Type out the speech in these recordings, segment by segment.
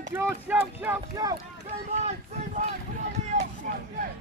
on, Jules. Show, show, show. Same line, same line. Come on, Leo. Come on, Jay.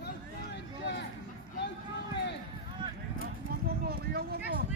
Go through it, Jay. Go through it. One, one more, Leo. One more.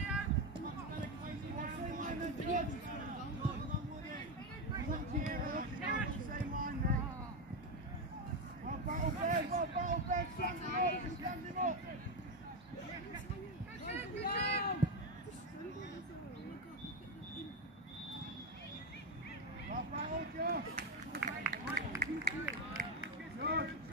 Battle back, battle back, stand him up, stand him up.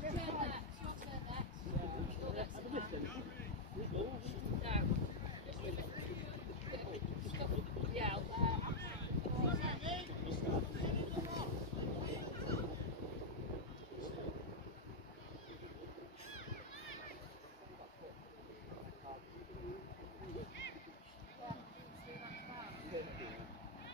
Yeah.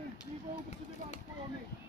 Move over to the right for me.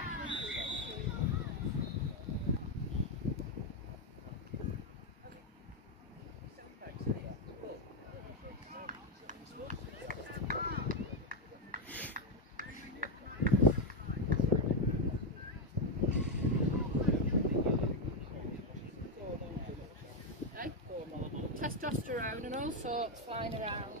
testosterone and all sorts flying around.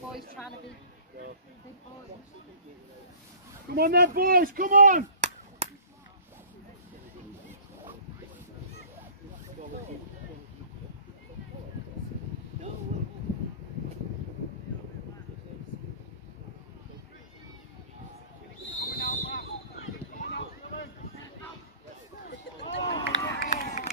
Boys trying to be Come on then, boys, come on!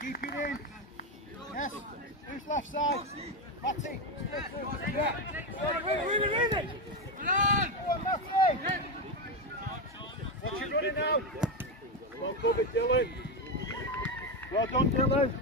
Keep it in. Yes. Who's left side? Matty. Split through. Yeah. Read it, read it, read it. Come on, Matty. What's your running now? Well covered, Dylan. Well done, Dylan.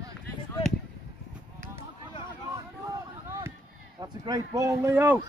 That's a great ball, Leo.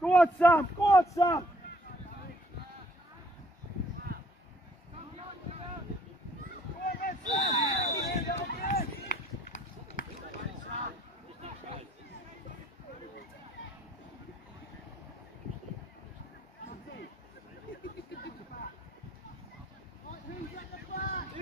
Go on, Sam. Go on, Sam.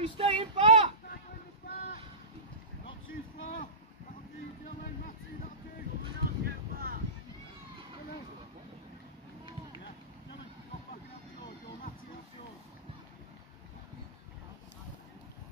Who's staying back? Not too far. That'll do, Dylan. Matty, that'll do. Dylan. Yeah, Dylan, drop back and have yours. Go, Matty, that's yours. Right,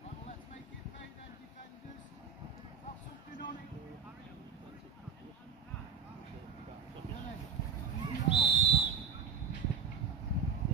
well, let's make it pay then, defenders. Have something on it. Dylan.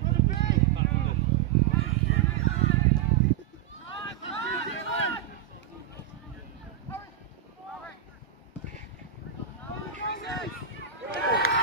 Gotta be.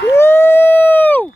Woo!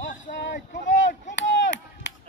Offside! Come on! Come on!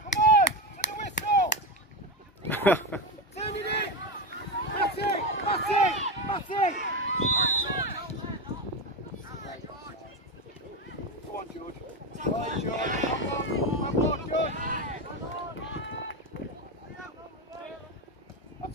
Come on! To the whistle! Turn it in! That's it! That's it! That's it! Go on, George. Go on, George. One more, one more, George. That's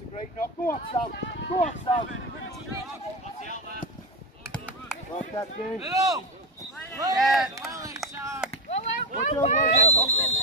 a great knock. Go on, Sam. Go on, Sam. Well kept in. Yeah. Well, well, Well well, done, well well. done, well done.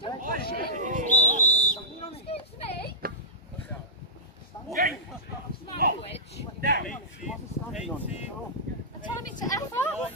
Don't push it. Excuse me. Language. Standing on it. Oh. I'm telling you to F off.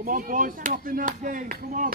Come on, boys. Stop in that game. Come on.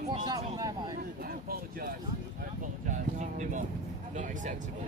What's that one there, mate? I apologise. I apologise. Keeping him on. Not acceptable.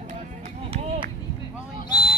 Right back.